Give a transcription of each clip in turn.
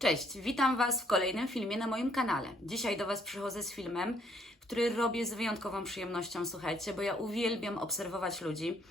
Cześć, witam Was w kolejnym filmie na moim kanale. Dzisiaj do Was przychodzę z filmem, który robię z wyjątkową przyjemnością, słuchajcie, bo ja uwielbiam obserwować ludzi.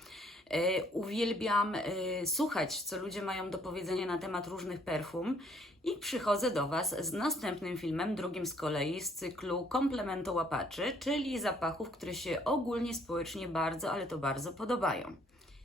e, uwielbiam e, słuchać, co ludzie mają do powiedzenia na temat różnych perfum i przychodzę do Was z następnym filmem, drugim z kolei z cyklu komplementu łapaczy, czyli zapachów, które się ogólnie społecznie bardzo, ale to bardzo podobają.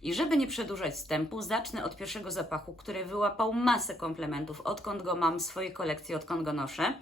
I żeby nie przedłużać wstępu, zacznę od pierwszego zapachu, który wyłapał masę komplementów, odkąd go mam w swojej kolekcji, odkąd go noszę.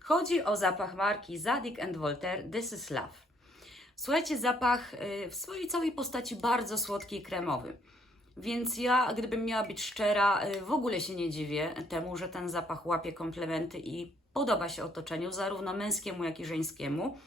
Chodzi o zapach marki Zadig Voltaire This is Love. Słuchajcie, zapach y, w swojej całej postaci bardzo słodki i kremowy. Więc ja, gdybym miała być szczera, y, w ogóle się nie dziwię temu, że ten zapach łapie komplementy i podoba się otoczeniu, zarówno męskiemu, jak i żeńskiemu.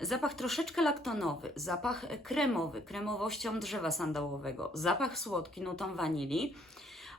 Zapach troszeczkę laktonowy, zapach kremowy, kremowością drzewa sandałowego, zapach słodki, nutą wanilii,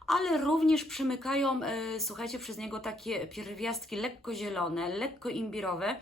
ale również przemykają, e, słuchajcie, przez niego takie pierwiastki lekko zielone, lekko imbirowe,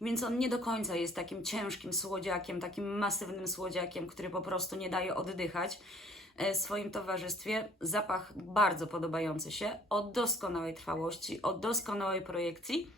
więc on nie do końca jest takim ciężkim słodziakiem, takim masywnym słodziakiem, który po prostu nie daje oddychać e, swoim towarzystwie. Zapach bardzo podobający się, o doskonałej trwałości, o doskonałej projekcji.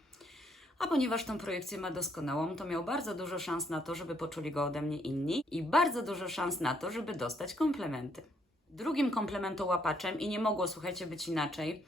A ponieważ tą projekcję ma doskonałą, to miał bardzo dużo szans na to, żeby poczuli go ode mnie inni i bardzo dużo szans na to, żeby dostać komplementy. Drugim komplementołapaczem, i nie mogło, słuchajcie, być inaczej,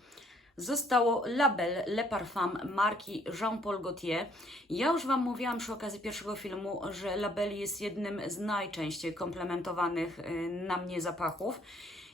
zostało label Le Parfum marki Jean-Paul Gaultier. Ja już Wam mówiłam przy okazji pierwszego filmu, że label jest jednym z najczęściej komplementowanych y, na mnie zapachów.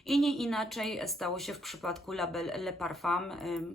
I nie inaczej stało się w przypadku label Le Parfum,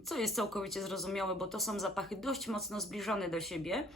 co jest całkowicie zrozumiałe, bo to są zapachy dość mocno zbliżone do siebie.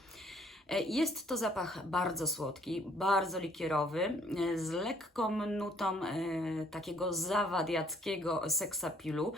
E, Jest to zapach bardzo słodki, bardzo likierowy, e, z lekką nutą e, takiego zawadiackiego seksapilu.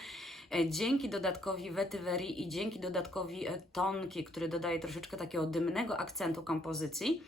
Dzięki dodatkowi wetywerii i dzięki dodatkowi tonki, który dodaje troszeczkę takiego dymnego akcentu kompozycji.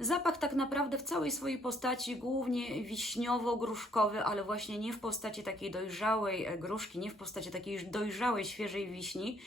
Zapach tak naprawdę w całej swojej postaci, głównie wiśniowo-gruszkowy, ale właśnie nie w postaci takiej dojrzałej e, gruszki, nie w postaci takiej dojrzałej, świeżej wiśni,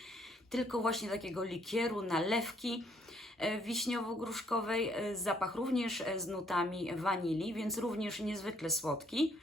tylko właśnie takiego likieru, nalewki e, wiśniowo-gruszkowej. E, Zapach również z nutami wanilii, więc również niezwykle słodki.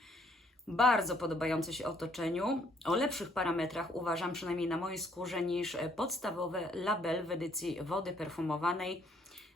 Bardzo podobający się otoczeniu. O lepszych parametrach uważam, przynajmniej na mojej skórze, niż podstawowe label w edycji wody perfumowanej.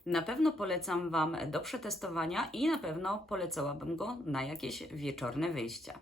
Na pewno polecam Wam do przetestowania i na pewno polecałabym go na jakieś wieczorne wyjścia.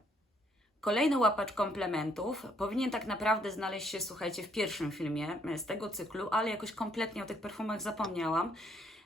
Kolejny łapacz komplementów powinien tak naprawdę znaleźć się, słuchajcie, w pierwszym filmie z tego cyklu, ale jakoś kompletnie o tych perfumach zapomniałam,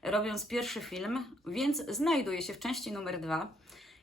robiąc pierwszy film, więc znajduje się w części numer dwa.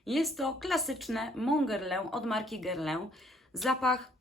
Jest to klasyczne Mon od marki Guerlain. Zapach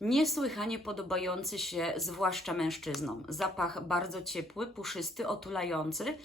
niesłychanie podobający się zwłaszcza mężczyznom. Zapach bardzo ciepły, puszysty, otulający,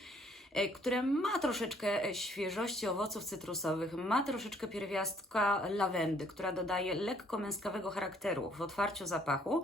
e, które ma troszeczkę świeżości owoców cytrusowych, ma troszeczkę pierwiastka lawendy, która dodaje lekko męskawego charakteru w otwarciu zapachu,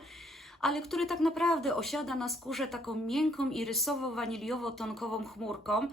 ale który tak naprawdę osiada na skórze taką miękką i rysowo-waniliowo-tonkową chmurką,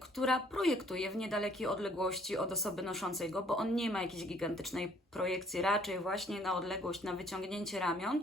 która projektuje w niedalekiej odległości od osoby noszącej go, bo on nie ma jakiejś gigantycznej projekcji, raczej właśnie na odległość, na wyciągnięcie ramion,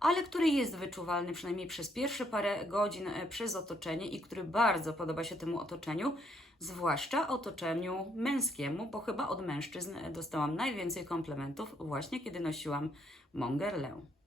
ale który jest wyczuwalny przynajmniej przez pierwsze parę godzin e, przez otoczenie i który bardzo podoba się temu otoczeniu, zwłaszcza otoczeniu męskiemu, bo chyba od mężczyzn e, dostałam najwięcej komplementów właśnie kiedy nosiłam Mon Guerlain.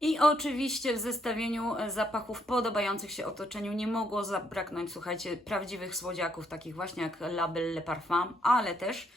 I oczywiście w zestawieniu e, zapachów podobających się otoczeniu nie mogło zabraknąć, słuchajcie, prawdziwych słodziaków, takich właśnie jak Label Le Parfum, ale też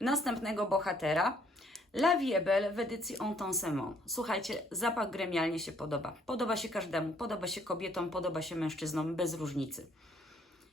następnego bohatera, La Vie est Belle w edycji Entensement. Słuchajcie, zapach gremialnie się podoba. Podoba się każdemu, podoba się kobietom, podoba się mężczyznom, bez różnicy.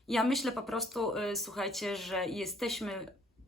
Ja myślę po prostu, y, słuchajcie, że jesteśmy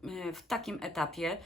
y, w takim etapie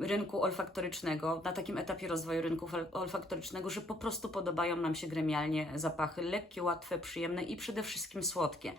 rynku olfaktorycznego, na takim etapie rozwoju rynku ol- olfaktorycznego, że po prostu podobają nam się gremialnie zapachy lekkie, łatwe, przyjemne i przede wszystkim słodkie.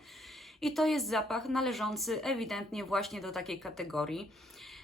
I to jest zapach należący ewidentnie właśnie do takiej kategorii,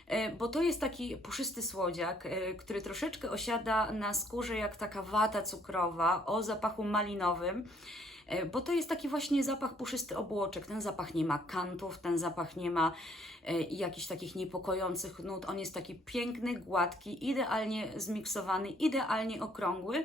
e, bo to jest taki puszysty słodziak, e, który troszeczkę osiada na skórze jak taka wata cukrowa o zapachu malinowym. E, Bo to jest taki właśnie zapach puszysty obłoczek. Ten zapach nie ma kantów, ten zapach nie ma e, jakichś takich niepokojących nut. On jest taki piękny, gładki, idealnie zmiksowany, idealnie okrągły.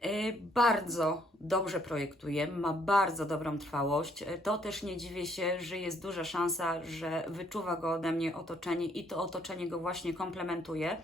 E, Bardzo dobrze projektuje, ma bardzo dobrą trwałość. To też nie dziwię się, że jest duża szansa, że wyczuwa go ode mnie otoczenie i to otoczenie go właśnie komplementuje.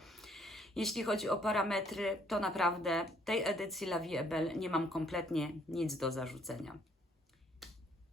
Jeśli chodzi o parametry, to naprawdę tej edycji La Vie est Belle nie mam kompletnie nic do zarzucenia.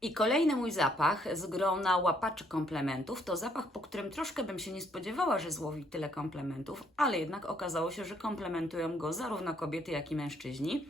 I kolejny mój zapach z grona łapaczy komplementów to zapach, po którym troszkę bym się nie spodziewała, że złowi tyle komplementów, ale jednak okazało się, że komplementują go zarówno kobiety, jak i mężczyźni.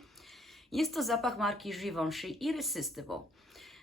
Jest to zapach marki Givenchy Irresistible.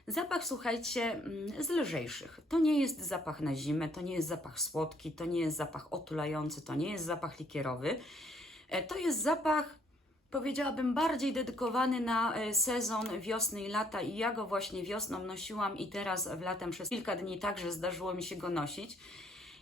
Zapach, słuchajcie, mm, z lżejszych. To nie jest zapach na zimę, to nie jest zapach słodki, to nie jest zapach otulający, to nie jest zapach likierowy. E, To jest zapach, powiedziałabym, bardziej dedykowany na e, sezon wiosny i lata i ja go właśnie wiosną nosiłam i teraz w latem przez kilka dni także zdarzyło mi się go nosić.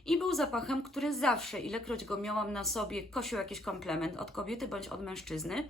I był zapachem, który zawsze, ilekroć go miałam na sobie, kosił jakiś komplement od kobiety bądź od mężczyzny.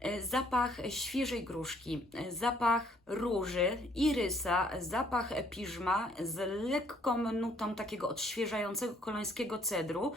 E, Zapach świeżej gruszki, e, zapach róży, irysa, zapach piżma z lekką nutą takiego odświeżającego kolońskiego cedru.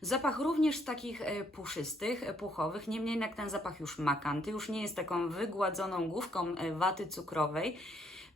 Zapach również takich e, puszystych, puchowych, niemniej jednak ten zapach już ma kanty, już nie jest taką wygładzoną główką waty cukrowej,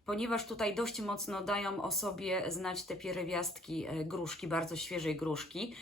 ponieważ tutaj dość mocno dają o sobie znać te pierwiastki gruszki, bardzo świeżej gruszki,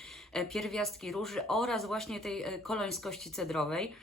pierwiastki róży oraz właśnie tej kolońskości cedrowej.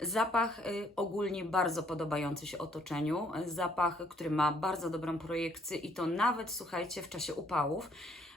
Zapach y, ogólnie bardzo podobający się otoczeniu. y, Zapach, który ma bardzo dobrą projekcję i to nawet, słuchajcie, w czasie upałów.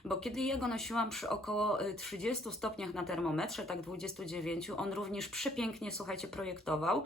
Bo kiedy ja go nosiłam przy około y, 30 stopniach na termometrze, tak 29, on również przepięknie, słuchajcie, projektował.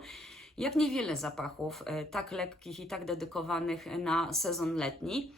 Jak niewiele zapachów y, tak lekkich i tak dedykowanych na sezon letni.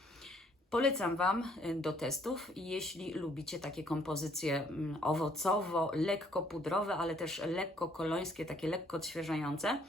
Polecam Wam y, do testów, jeśli lubicie takie kompozycje mm, owocowo, lekko pudrowe, ale też lekko kolońskie, takie lekko odświeżające.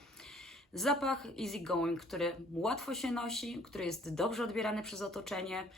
Zapach easygoing, który łatwo się nosi, który jest dobrze odbierany przez otoczenie,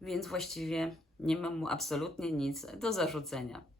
więc właściwie nie mam mu absolutnie nic do zarzucenia.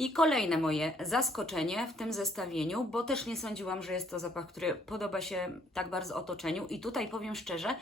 I kolejne moje zaskoczenie w tym zestawieniu, bo też nie sądziłam, że jest to zapach, który podoba się tak bardzo otoczeniu. I tutaj powiem szczerze,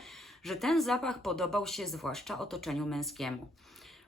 że ten zapach podobał się zwłaszcza otoczeniu męskiemu.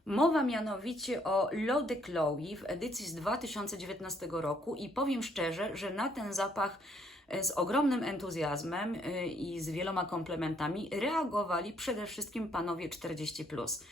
Mowa mianowicie o de Chloe w edycji z 2019 roku i powiem szczerze, że na ten zapach e, z ogromnym entuzjazmem e, i z wieloma komplementami reagowali przede wszystkim panowie 40+. plus.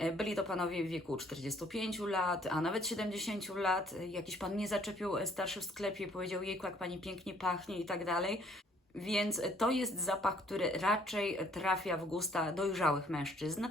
E, Byli to panowie w wieku 45 lat, a nawet 70 lat. Jakiś pan mnie zaczepił e, starszy w sklepie, powiedział jejku, jak pani pięknie pachnie i tak dalej. Więc to jest zapach, który raczej trafia w gusta dojrzałych mężczyzn.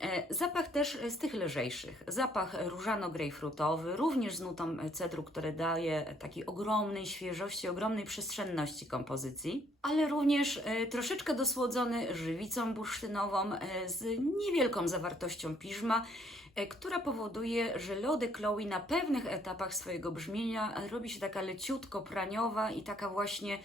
E, Zapach też z tych lżejszych. Zapach różano-grejpfrutowy, również z nutą cedru, który daje takiej ogromnej świeżości, ogromnej przestrzenności kompozycji, ale również e, troszeczkę dosłodzony żywicą bursztynową e, z niewielką zawartością piżma, e, która powoduje, że lody Chloe na pewnych etapach swojego brzmienia robi się taka leciutko praniowa i taka właśnie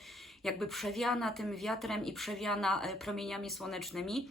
jakby przewiana tym wiatrem i przewiana e, promieniami słonecznymi.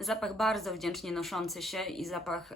Zapach bardzo wdzięcznie noszący się i zapach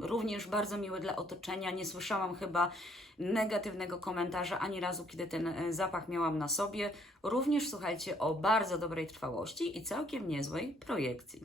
również bardzo miły dla otoczenia. Nie słyszałam chyba negatywnego komentarza ani razu, kiedy ten e, zapach miałam na sobie. Również słuchajcie o bardzo dobrej trwałości i całkiem niezłej projekcji.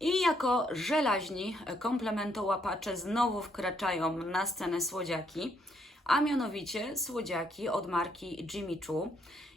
I jako żelaźni komplementołapacze znowu wkraczają na scenę słodziaki, a mianowicie słodziaki od marki Jimmy Choo.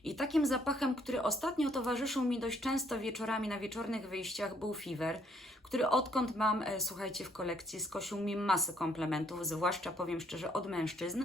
I takim zapachem, który ostatnio towarzyszył mi dość często wieczorami na wieczornych wyjściach, był Fever, który odkąd mam, e, słuchajcie, w kolekcji skosił mi masę komplementów, zwłaszcza powiem szczerze od mężczyzn.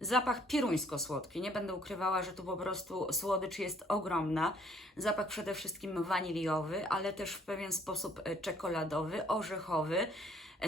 Zapach pieruńsko-słodki. Nie będę ukrywała, że tu po prostu słodycz jest ogromna. Zapach przede wszystkim waniliowy, ale też w pewien sposób e, czekoladowy, orzechowy.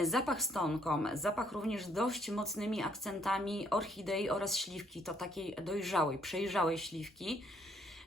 Zapach z tonką, zapach również dość mocnymi akcentami orchidei oraz śliwki, to takiej dojrzałej, przejrzałej śliwki.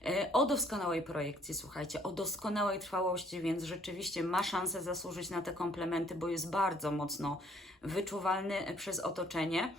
E, O doskonałej projekcji, słuchajcie, o doskonałej trwałości, więc rzeczywiście ma szansę zasłużyć na te komplementy, bo jest bardzo mocno wyczuwalny przez otoczenie.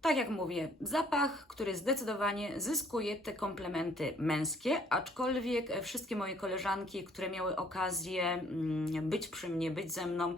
Tak jak mówię, zapach, który zdecydowanie zyskuje te komplementy męskie, aczkolwiek wszystkie moje koleżanki, które miały okazję mm, być przy mnie, być ze mną,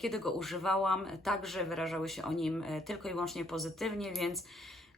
kiedy go używałam, także wyrażały się o nim e, tylko i wyłącznie pozytywnie, więc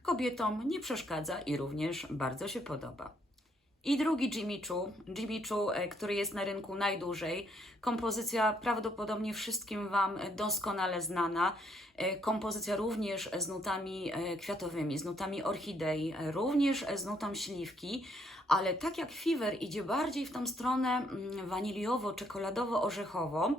kobietom nie przeszkadza i również bardzo się podoba. I drugi Jimmy Choo, Jimmy Choo, e, który jest na rynku najdłużej. Kompozycja prawdopodobnie wszystkim Wam doskonale znana. E, Kompozycja również z nutami e, kwiatowymi, z nutami orchidei, e, również z nutą śliwki, ale tak jak Fever idzie bardziej w tą stronę mm, waniliowo-czekoladowo-orzechową,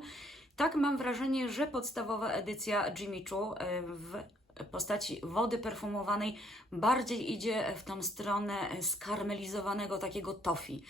tak mam wrażenie, że podstawowa edycja Jimmy Choo e, w postaci wody perfumowanej bardziej idzie w tą stronę skarmelizowanego takiego tofi.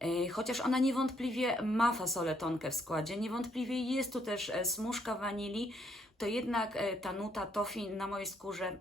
E, Chociaż ona niewątpliwie ma fasolę tonkę w składzie, niewątpliwie jest tu też e, smuszka wanilii, to jednak ta nuta tofi na mojej skórze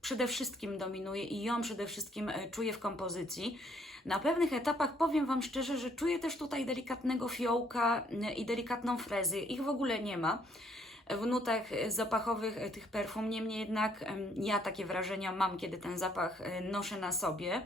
przede wszystkim dominuje i ją przede wszystkim czuję w kompozycji. Na pewnych etapach powiem Wam szczerze, że czuję też tutaj delikatnego fiołka e, i delikatną frezy. Ich w ogóle nie ma w nutach e, zapachowych e, tych perfum. Niemniej jednak ja takie wrażenia mam, kiedy ten zapach noszę na sobie.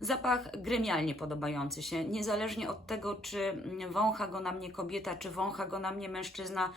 Zapach gremialnie podobający się, niezależnie od tego, czy mm, wącha go na mnie kobieta, czy wącha go na mnie mężczyzna,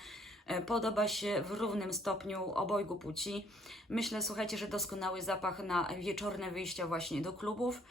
podoba się w równym stopniu obojgu płci. Myślę, słuchajcie, że doskonały zapach na wieczorne wyjścia właśnie do klubów,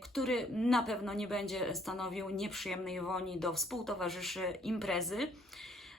który na pewno nie będzie stanowił nieprzyjemnej woni do współtowarzyszy imprezy.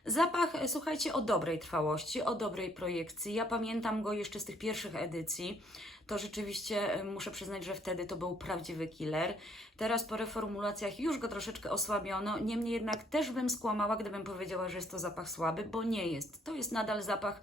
Zapach, e, słuchajcie, o dobrej trwałości, o dobrej projekcji. Ja pamiętam go jeszcze z tych pierwszych edycji. To rzeczywiście e, muszę przyznać, że wtedy to był prawdziwy killer. Teraz po reformulacjach już go troszeczkę osłabiono. Niemniej jednak też bym skłamała, gdybym powiedziała, że jest to zapach słaby, bo nie jest. To jest nadal zapach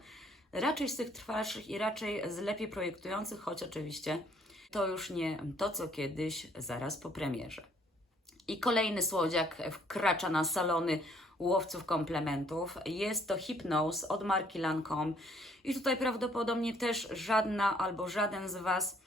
raczej z tych trwalszych i raczej z lepiej projektujących, choć oczywiście to już nie to, co kiedyś, zaraz po premierze. I kolejny słodziak wkracza na salony łowców komplementów. Jest to Hypnose od marki Lancome. I tutaj prawdopodobnie też żadna albo żaden z Was,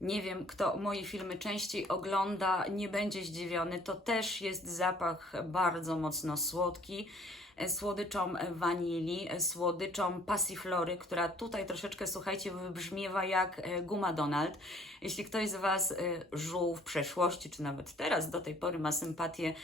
nie wiem kto moje filmy częściej ogląda, nie będzie zdziwiony. To też jest zapach bardzo mocno słodki. E, Słodyczą wanilii, e, słodyczą passiflory, która tutaj troszeczkę, słuchajcie, wybrzmiewa jak e, guma Donald. Jeśli ktoś z Was żuł w przeszłości, czy nawet teraz do tej pory ma sympatię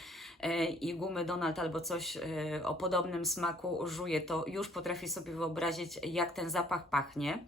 i gumy Donald albo coś o podobnym smaku żuje, to już potrafi sobie wyobrazić, jak ten zapach pachnie.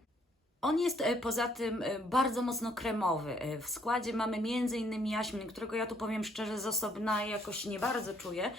On jest e, poza tym e, bardzo mocno kremowy. E, W składzie mamy m.in. jaśmin, którego ja tu powiem szczerze z osobna jakoś nie bardzo czuję.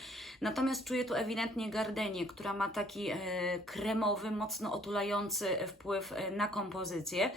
Natomiast czuję tu ewidentnie gardenię, która ma taki kremowy, mocno otulający wpływ na kompozycję.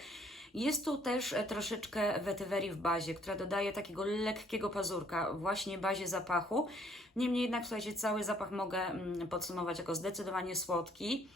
Jest tu też troszeczkę wetywerii w bazie, która dodaje takiego lekkiego pazurka właśnie bazie zapachu. Niemniej jednak, słuchajcie, cały zapach mogę mm, podsumować jako zdecydowanie słodki.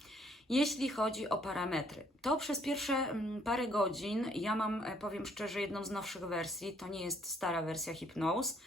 Jeśli chodzi o parametry, to przez pierwsze mm, parę godzin ja mam, e, powiem szczerze, jedną z nowszych wersji. To nie jest stara wersja Hypnose.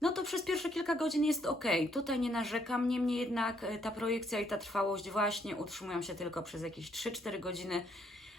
No to przez pierwsze kilka godzin jest ok. Tutaj nie narzekam, niemniej jednak e, ta projekcja i ta trwałość właśnie utrzymują się tylko przez jakieś 3-4 godziny,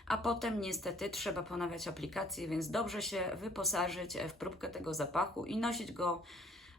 a potem niestety trzeba ponawiać aplikację, więc dobrze się wyposażyć e, w próbkę tego zapachu i nosić go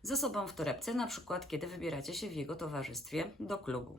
ze sobą w torebce, na przykład kiedy wybieracie się w jego towarzystwie do klubu.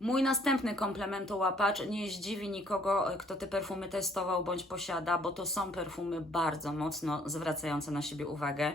Mój następny komplementołapacz nie zdziwi nikogo, kto te perfumy testował bądź posiada, bo to są perfumy bardzo mocno zwracające na siebie uwagę.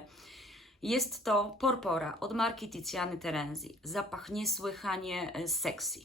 Jest to Porpora od marki Tiziany Terenzi. Zapach niesłychanie e, sexy,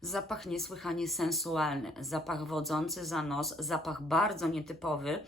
zapach niesłychanie sensualny, zapach wodzący za nos, zapach bardzo nietypowy.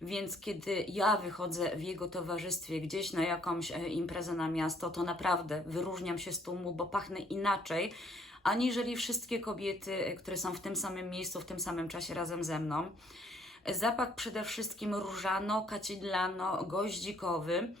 Więc kiedy ja wychodzę w jego towarzystwie gdzieś na jakąś e, imprezę na miasto, to naprawdę wyróżniam się z tłumu, bo pachnę inaczej, aniżeli wszystkie kobiety, e, które są w tym samym miejscu, w tym samym czasie razem ze mną. Zapach przede wszystkim różano, kacidlano, goździkowy,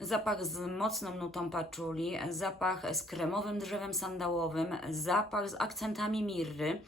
zapach z mocną nutą paczuli, zapach z kremowym drzewem sandałowym, zapach z akcentami mirry,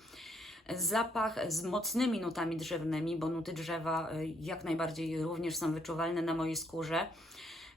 zapach z mocnymi nutami drzewnymi, bo nuty drzewa y, jak najbardziej również są wyczuwalne na mojej skórze.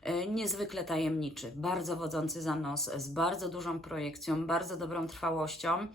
Y, Niezwykle tajemniczy, bardzo wodzący za nos, z bardzo dużą projekcją, bardzo dobrą trwałością.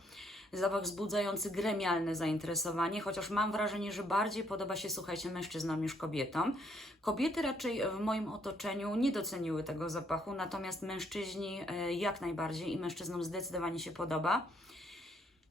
Zapach wzbudzający gremialne zainteresowanie, chociaż mam wrażenie, że bardziej podoba się, słuchajcie, mężczyznom niż kobietom. Kobiety raczej w moim otoczeniu nie doceniły tego zapachu, natomiast mężczyźni y, jak najbardziej i mężczyznom zdecydowanie się podoba.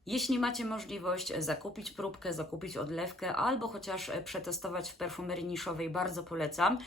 Jeśli macie możliwość zakupić próbkę, zakupić odlewkę albo chociaż e, przetestować w perfumerii niszowej, bardzo polecam.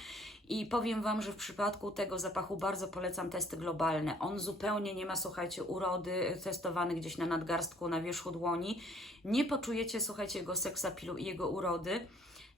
I powiem Wam, że w przypadku tego zapachu bardzo polecam testy globalne. On zupełnie nie ma, słuchajcie, urody testowanych gdzieś na nadgarstku, na wierzchu dłoni. Nie poczujecie, słuchajcie, jego seksapilu i jego urody.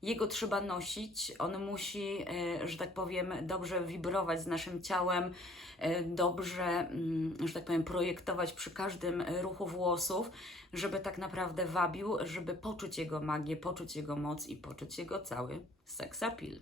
Jego trzeba nosić, on musi, e, że tak powiem, dobrze wibrować z naszym ciałem, e, dobrze, mm, że tak powiem, projektować przy każdym ruchu włosów, żeby tak naprawdę wabił, żeby poczuć jego magię, poczuć jego moc i poczuć jego cały seksapil.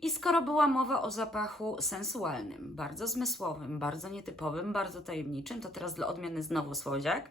I skoro była mowa o zapachu sensualnym, bardzo zmysłowym, bardzo nietypowym, bardzo tajemniczym, to teraz dla odmiany znowu słodziak.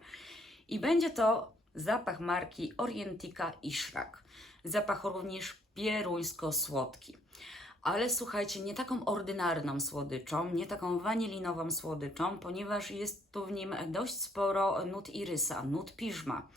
I będzie to Zapach marki Orientika i Szrak. Zapach również pieruńsko-słodki. Ale słuchajcie, nie taką ordynarną słodyczą, nie taką wanilinową słodyczą, ponieważ jest tu w nim dość sporo nut irysa, nut piżma,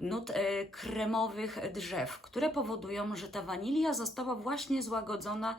nut e, kremowych drzew, które powodują, że ta wanilia została właśnie złagodzona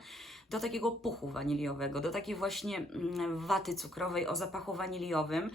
do takiego puchu waniliowego, do takiej właśnie mm, waty cukrowej o zapachu waniliowym.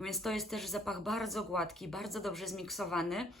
Więc to jest też zapach bardzo gładki, bardzo dobrze zmiksowany,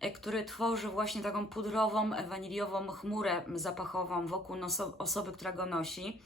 e, który tworzy właśnie taką pudrową, waniliową chmurę zapachową wokół osoby, która go nosi.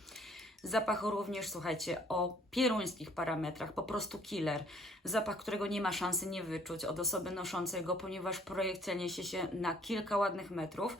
Zapach również, słuchajcie, o pieruńskich parametrach, po prostu killer. Zapach, którego nie ma szansy nie wyczuć od osoby noszącej go, ponieważ projekcja niesie się na kilka ładnych metrów.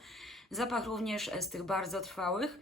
Zapach również z tych bardzo trwałych.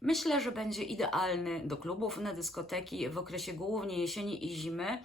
Myślę, że będzie idealny do klubów, na dyskoteki w okresie głównie jesieni i zimy,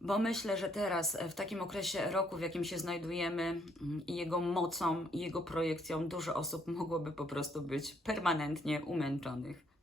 bo myślę, że teraz e, w takim okresie roku, w jakim się znajdujemy mm, jego mocą jego projekcją, dużo osób mogłoby po prostu być permanentnie umęczonych.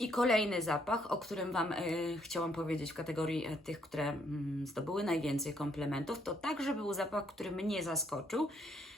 I kolejny zapach, o którym Wam e, chciałam powiedzieć w kategorii e, tych, które mm, zdobyły najwięcej komplementów, to także był zapach, który mnie zaskoczył,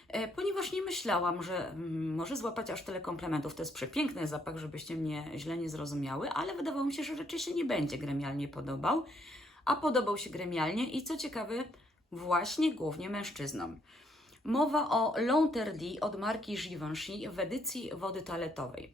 e, ponieważ nie myślałam, że mm, może złapać aż tyle komplementów. To jest przepiękny zapach, żebyście mnie źle nie zrozumiały, ale wydawało mi się, że się nie będzie gremialnie podobał, a podobał się gremialnie i co ciekawe, właśnie głównie mężczyznom. Mowa o L'Enterdi od marki Givenchy w edycji wody toaletowej.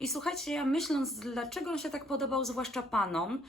I słuchajcie, ja myśląc, dlaczego on się tak podobał, zwłaszcza panom,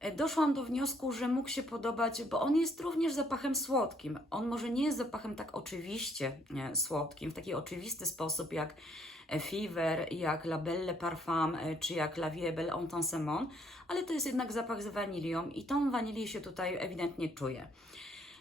e, doszłam do wniosku, że mógł się podobać, bo on jest również zapachem słodkim. On może nie jest zapachem tak oczywiście e, słodkim, w taki oczywisty sposób jak e, Fever, jak La Belle Parfum, czy jak La Vie Belle Intensement, ale to jest jednak zapach z wanilią i tą wanilię się tutaj ewidentnie czuje.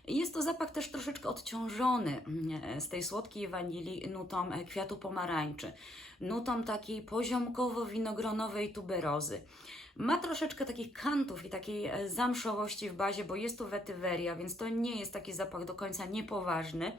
Jest to zapach też troszeczkę odciążony mm, z tej słodkiej wanilii nutą e, kwiatu pomarańczy, nutą takiej poziomkowo-winogronowej tuberozy. Ma troszeczkę takich kantów i takiej e, zamszowości w bazie, bo jest tu wetyweria, więc to nie jest taki zapach do końca niepoważny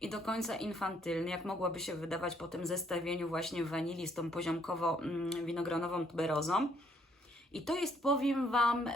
i do końca infantylny, jak mogłaby się wydawać po tym zestawieniu właśnie wanilii z tą poziomkowo-winogronową tuberozą. I to jest, powiem Wam, y,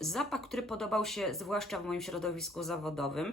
zapach, który podobał się zwłaszcza w moim środowisku zawodowym.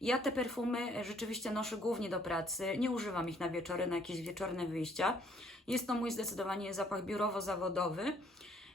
Ja te perfumy rzeczywiście noszę głównie do pracy, nie używam ich na wieczory, na jakieś wieczorne wyjścia. Jest to mój zdecydowanie zapach biurowo-zawodowy.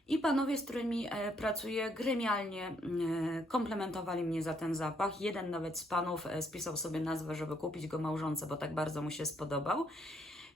I panowie, z którymi e, pracuję gremialnie, e, komplementowali mnie za ten zapach. Jeden nawet z panów e, spisał sobie nazwę, żeby kupić go małżonce, bo tak bardzo mu się spodobał.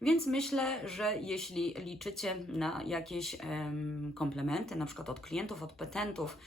Więc myślę, że jeśli liczycie na jakieś em, komplementy, na przykład od klientów, od petentów,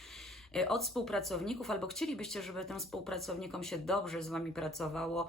y, od współpracowników, albo chcielibyście, żeby tym współpracownikom się dobrze z Wami pracowało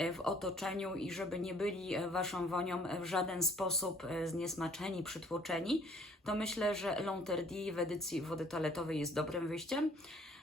y, w otoczeniu i żeby nie byli y, Waszą wonią w żaden sposób y, zniesmaczeni, przytłoczeni, to myślę, że L'Enterdi w edycji wody toaletowej jest dobrym wyjściem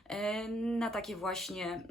e, na takie właśnie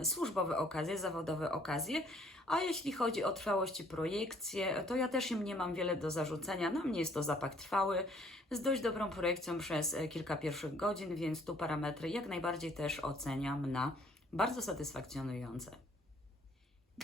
e, służbowe okazje, zawodowe okazje. A jeśli chodzi o trwałość i projekcję, to ja też im nie mam wiele do zarzucenia. Na mnie jest to zapach trwały, z dość dobrą projekcją przez e, kilka pierwszych godzin, więc tu parametry jak najbardziej też oceniam na bardzo satysfakcjonujące.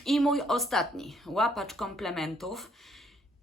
I mój ostatni łapacz komplementów.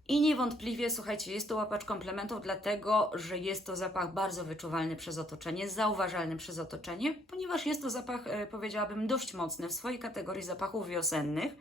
I niewątpliwie, słuchajcie, jest to łapacz komplementów, dlatego że jest to zapach bardzo wyczuwalny przez otoczenie, zauważalny przez otoczenie, ponieważ jest to zapach, e, powiedziałabym, dość mocny w swojej kategorii zapachów wiosennych.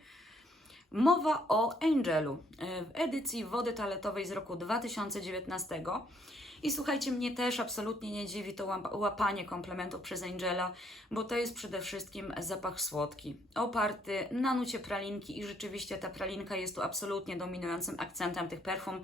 Mowa o Angelu e, w edycji wody toaletowej z roku 2019. I słuchajcie, mnie też absolutnie nie dziwi to łap- łapanie komplementów przez Angela, bo to jest przede wszystkim zapach słodki, oparty na nucie pralinki i rzeczywiście ta pralinka jest tu absolutnie dominującym akcentem tych perfum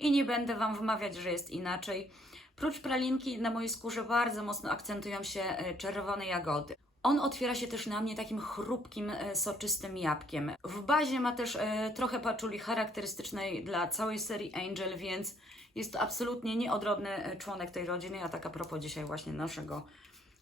i nie będę Wam wmawiać, że jest inaczej. Prócz pralinki na mojej skórze bardzo mocno akcentują się e, czerwone jagody. On otwiera się też na mnie takim chrupkim, e, soczystym jabłkiem. W bazie ma też e, trochę paczuli charakterystycznej dla całej serii Angel, więc jest to absolutnie nieodrodny e, członek tej rodziny. Ja tak a propos dzisiaj właśnie noszę go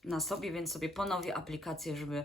na sobie, więc sobie ponowię aplikację, żeby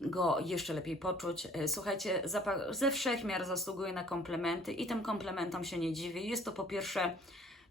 go jeszcze lepiej poczuć. Słuchajcie, zapach ze wszechmiar zasługuje na komplementy i tym komplementom się nie dziwię. Jest to po pierwsze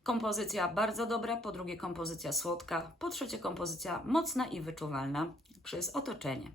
kompozycja bardzo dobra, po drugie kompozycja słodka, po trzecie kompozycja mocna i wyczuwalna przez otoczenie.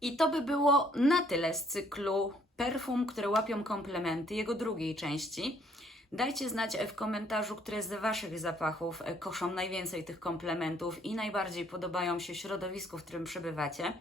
I to by było na tyle z cyklu perfum, które łapią komplementy, jego drugiej części. Dajcie znać w komentarzu, które z Waszych zapachów e, koszą najwięcej tych komplementów i najbardziej podobają się środowisku, w którym przebywacie.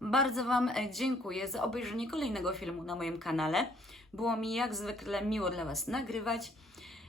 Bardzo Wam e, dziękuję za obejrzenie kolejnego filmu na moim kanale. Było mi jak zwykle miło dla Was nagrywać.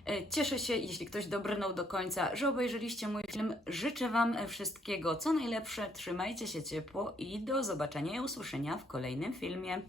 E, Cieszę się, jeśli ktoś dobrnął do końca, że obejrzeliście mój film. Życzę Wam e, wszystkiego co najlepsze. Trzymajcie się ciepło i do zobaczenia i usłyszenia w kolejnym filmie.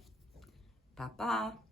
Pa, pa!